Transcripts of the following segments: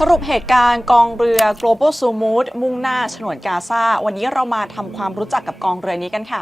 สรุปเหตุการณ์กองเรือ Global s u m o o t มุ่งหน้าฉนวนกาซาวันนี้เรามาทำความรู้จักกับกองเรือนี้กันค่ะ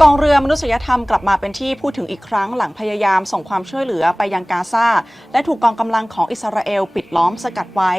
กองเรือมนุษยธรรมกลับมาเป็นที่พูดถึงอีกครั้งหลังพยายามส่งความช่วยเหลือไปยังกาซาและถูกกองกำลังของอิสราเอลปิดล้อมสกัดไว้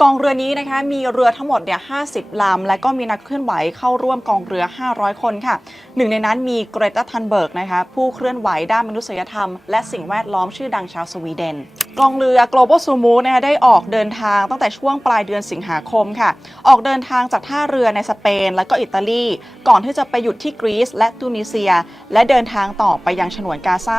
กองเรือนี้นะคะมีเรือทั้งหมดเนี่ย50 ลำ และก็มีนักเคลื่อนไหวเข้าร่วมกองเรือ 500 คนค่ะ หนึ่งในนั้นมีเกรตาทันเบิร์กนะคะผู้เคลื่อนไหวด้านมนุษยธรรม และสิ่งแวดล้อมชื่อดังชาวสวีเดน กองเรือ Global s u m o นะคะได้ออกเดินทางตั้งแต่ช่วงปลายเดือนสิงหาคมค่ะ ออกเดินทางจากท่าเรือในสเปน และก็อิตาลี ก่อนที่จะไปหยุดที่กรีซและตูนิเซีย และเดินทางต่อไปยังฉนวนกาซา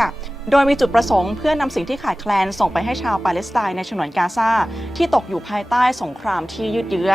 ค่ะ โดยมีจุดประสงค์เพื่อนำสิ่งที่ขาดแคลนส่งไปให้ชาวปาเลสไตน์ในฉนวนกาซาที่ตกอยู่ภายใต้สงครามที่ยืดเยื้อ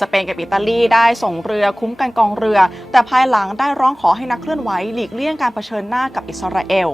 สเปนกับอิตาลีได้ส่งเรือคุ้มกันกองเรือ แต่ภายหลังได้ร้องขอให้นักเคลื่อนไหวหลีกเลี่ยงการเผชิญหน้ากับอิสราเอล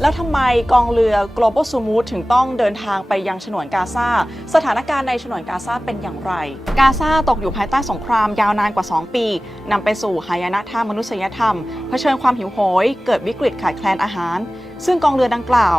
แล้วทำไมกองเรือ Global s u m o o t ถึงต้องเดินทางไปยังฉนวนกาซาสถานการณ์ในฉนวนกาซาเป็นอย่างไร กาซาตกอยู่ภายใต้สงครามยาวนานกว่า 2 ปีนำไปสู่หายนะทางมนุษยธรรม เผชิญความหิวโหย เกิดวิกฤตขาดแคลนอาหาร ซึ่งกองเรือดังกล่าว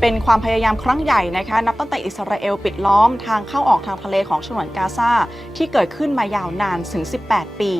เป็นความพยายามครั้งใหญ่นะคะนับตั้งแต่อิสราเอลปิดล้อมทางเข้าออกทางทะเลของฉนวนกาซาที่เกิดขึ้นมายาวนานถึง 18 ปี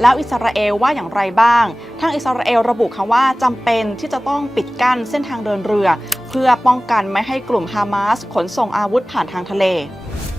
แล้วอิสราเอลว่าอย่างไรบ้าง ทางอิสราเอลระบุค่ะว่าจำเป็นที่จะต้องปิดกั้นเส้นทางเดินเรือ เพื่อป้องกันไม่ให้กลุ่มฮามาสขนส่งอาวุธผ่านทางทะเล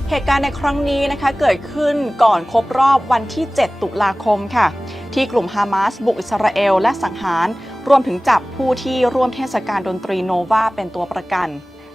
เหตุการณ์ในครั้งนี้นะคะเกิดขึ้นก่อนครบรอบวันที่ 7 ตุลาคมค่ะ ที่กลุ่มฮามาสบุกอิสราเอลและสังหาร รวมถึงจับผู้ที่ร่วมเทศกาลดนตรีโนวาเป็นตัวประกัน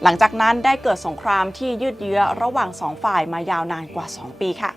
หลังจากนั้นได้เกิดสงครามที่ยืดเยื้อระหว่างสองฝ่ายมายาวนานกว่า 2 ปีค่ะ